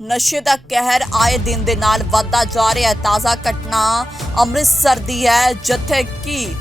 ਨਸ਼ੇ ਦਾ ਕਹਿਰ ਆਏ ਦਿਨ ਦੇ ਨਾਲ ਵੱਧਦਾ ਜਾ ਰਿਹਾ ਹੈ। ਤਾਜ਼ਾ ਘਟਨਾ ਅੰਮ੍ਰਿਤਸਰ ਦੀ ਹੈ, ਜਿੱਥੇ ਕਿ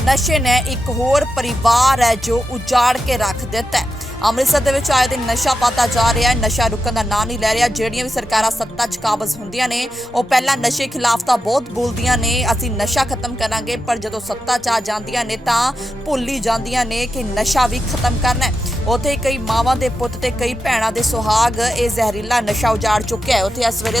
ਨਸ਼ੇ ਨੇ ਇੱਕ ਹੋਰ ਪਰਿਵਾਰ ਹੈ ਜੋ ਉਜਾੜ ਕੇ ਰੱਖ ਦਿੱਤਾ ਹੈ। ਅੰਮ੍ਰਿਤਸਰ ਦੇ ਵਿੱਚ ਆਏ ਦਿਨ ਨਸ਼ਾ ਪਾਤਾ ਜਾ ਰਿਹਾ ਹੈ, ਨਸ਼ਾ ਰੁਕਣ ਦਾ ਨਾਂ ਨਹੀਂ ਲੈ ਰਿਹਾ। ਜਿਹੜੀਆਂ ਵੀ ਸਰਕਾਰਾਂ ਸੱਤਾ 'ਚ ਕਾਬਜ਼ ਹੁੰਦੀਆਂ ਨੇ, ਉਹ ਪਹਿਲਾਂ ਨਸ਼ੇ ਖਿਲਾਫ ਤਾਂ ਬਹੁਤ ਬੋਲਦੀਆਂ ਨੇ, ਅਸੀਂ ਨਸ਼ਾ ਖਤਮ ਕਰਾਂਗੇ, ਪਰ ਜਦੋਂ ਸੱਤਾ 'ਚ ਆ ਜਾਂਦੀਆਂ ਨੇ ਤਾਂ ਭੁੱਲ ਹੀ ਜਾਂਦੀਆਂ ਨੇ ਕਿ ਨਸ਼ਾ ਵੀ ਖਤਮ ਕਰਨਾ ਹੈ। ਉੱਥੇ ਕਈ ਮਾਵਾਂ ਦੇ ਪੁੱਤ ਤੇ ਕਈ ਭੈਣਾਂ ਦੇ ਸੁਹਾਗ ਇਹ ਜ਼ਹਿਰੀਲਾ ਨਸ਼ਾ ਉਜਾੜ ਚੁੱਕਿਆ ਹੈ। ਉੱਥੇ ਇਸ ਵੇਲੇ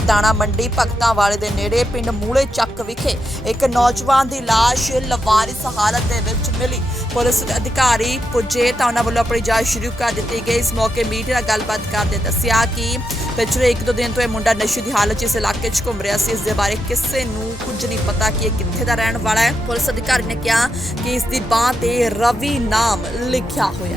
ਦਾਣਾ ਮੰਡੀ ਭਗਤਾਂ ਵਾਲੇ ਦੇ ਨੇੜੇ ਪਿੰਡ ਮੂਲੇ ਚੱਕ ਵਿਖੇ ਇੱਕ ਨੌਜਵਾਨ ਦੀ ਲਾਸ਼ ਲਵਾਰਿਸ ਹਾਲਤ ਦੇ ਵਿੱਚ ਮਿਲੀ। ਪੁਲਿਸ ਅਧਿਕਾਰੀ ਪੁੱਜੇ ਤਾਂ ਉਹਨਾਂ ਵੱਲੋਂ ਆਪਣੀ ਜਾਂਚ ਸ਼ੁਰੂ ਕਰ ਦਿੱਤੀ ਗਈ। ਇਸ ਮੌਕੇ ਮੀਡੀਆ ਨਾਲ ਗੱਲਬਾਤ ਕਰਦੇ ਦੱਸਿਆ ਕਿ ਪਿਛਲੇ ਇੱਕ ਦੋ ਦਿਨ ਤੋਂ ਇਹ ਮੁੰਡਾ ਨਸ਼ੇ ਦੀ ਹਾਲਤ 'ਚ ਇਸ ਇਲਾਕੇ 'ਚ ਘੁੰਮ ਰਿਹਾ ਸੀ। ਇਸ ਦੇ ਬਾਰੇ ਕਿਸੇ ਨੂੰ ਕੁਝ ਨਹੀਂ ਪਤਾ ਕਿ ਇਹ ਕਿੱਥੇ ਦਾ ਰਹਿਣ ਵਾਲਾ ਹੈ। ਪੁਲਿਸ ਅਧਿਕਾਰੀ ਨੇ ਕਿਹਾ ਕਿ ਇਸ ਦੀ ਬਾਹ ਤੇ ਰਵੀ ਨਾਮ ਲਿਖਿਆ ਹੋਇਆ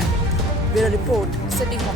ਹੈ। ਬਿਊਰੋ ਰਿਪੋਰਟ ਸਿਟੀ ਹੋਮ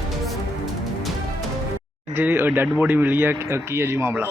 ਜਿਹੜੀ ਡੈੱਡ ਬੋਡੀ ਮਿਲੀ ਹੈ ਕ- ਕੀ ਹੈ ਜੀ ਮਾਮਲਾ?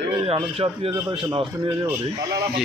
ਇਹ ਅਣਪਛਾਤੀ ਅਜੇ ਤਾਂ ਸ਼ਨਾਖਤ ਨਹੀਂ ਅਜੇ ਹੋ ਰਹੀ। ਜੀ।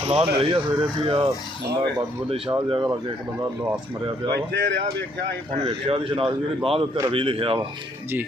ਸਲਾਹ ਮਿਲੀ ਆ ਸਵੇਰੇ ਵੀ ਆ ਬੰਦਾ ਬਦਬੁੱਲੇ ਸ਼ਾਹ ਦੀ ਜਗ੍ਹਾ ਲੱਗੇ ਇੱਕ ਬੰਦਾ ਲਾਸ ਮਰਿਆ ਪਿਆ ਵਾ। ਹੁਣ ਵੇਖਿਆ ਦੀ ਸ਼ਨਾਖਤ ਜਿਹੜੀ ਬਾਂਹ ਦੇ ਉੱਤੇ ਰਵੀ ਲਿਖਿਆ ਵਾ। ਜੀ।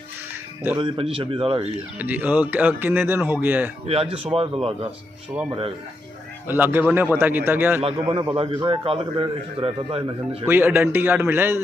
ਉਮਰ ਦੀ 25 26 ਸਾਲ ਹੈਗੀ ਆ। ਜੀ ਅਹ, ਕ- ਅਹ, ਕਿੰਨੇ ਦਿਨ ਹੋ ਗਏ ਹੈ ਇਹ ਅੱਜ ਸਵੇਰ ਦਾ ਲੱਗਾ ਸਵੇਰ ਮਰਿਆ ਗਿਆ। ਲਾਗੇ ਬੰਨੇ ਪਤਾ ਕੀਤਾ ਗਿਆ? ਲਾਗੋ ਬੰਨੇ ਪਤਾ ਕੀਤਾ ਇਹ ਕੱਲ ਕਿਤੇ ਇੱਕ ਫਿਰਦਾ ਸੀ ਨਸ਼ੇ ਨਸ਼ੇ ਕੋਈ ਆਇਡੈਂਟੀ ਕਾਰਡ ਮਿਲਿਆ ਹੈ?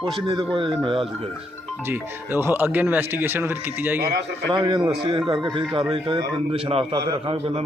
ਕੁਛ ਨਹੀਂ ਤੇ ਕੋਈ ਮਿਲਿਆ ਅੱਜ ਜੀ ਉਹ ਅੱਗੇ ਇਨਵੈਸਟੀਗੇਸ਼ਨ ਫਿਰ ਕੀਤੀ ਜਾਏਗੀ? ਕਰਾਂਗੇ ਇਨਵੈਸਟੀਗੇਸ਼ਨ ਕਰਕੇ ਫਿਰ ਕਾਰਵਾਈ ਕਰੇ ਪਿੰਡ ਦੀ ਸ਼ਨਾਖਤ ਤੇ ਰੱਖਾਂਗੇ ਪਹਿਲਾਂ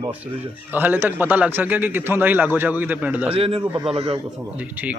ਮਾਸਟਰੀ ਚ। ਹਲੇ ਤੱਕ ਪਤਾ ਲੱਗ ਸਕਿਆ ਕਿ ਕਿੱਥੋਂ ਦਾ ਹੀ ਲਾਗੋ ਚਾਗੋ ਕਿਤੇ ਪਿੰਡ ਦਾ? ਅਜੇ ਨਹੀਂ ਕੋਈ ਪਤਾ ਲੱਗਾ ਕਿੱਥੋਂ ਦਾ। ਜੀ ਠੀਕ।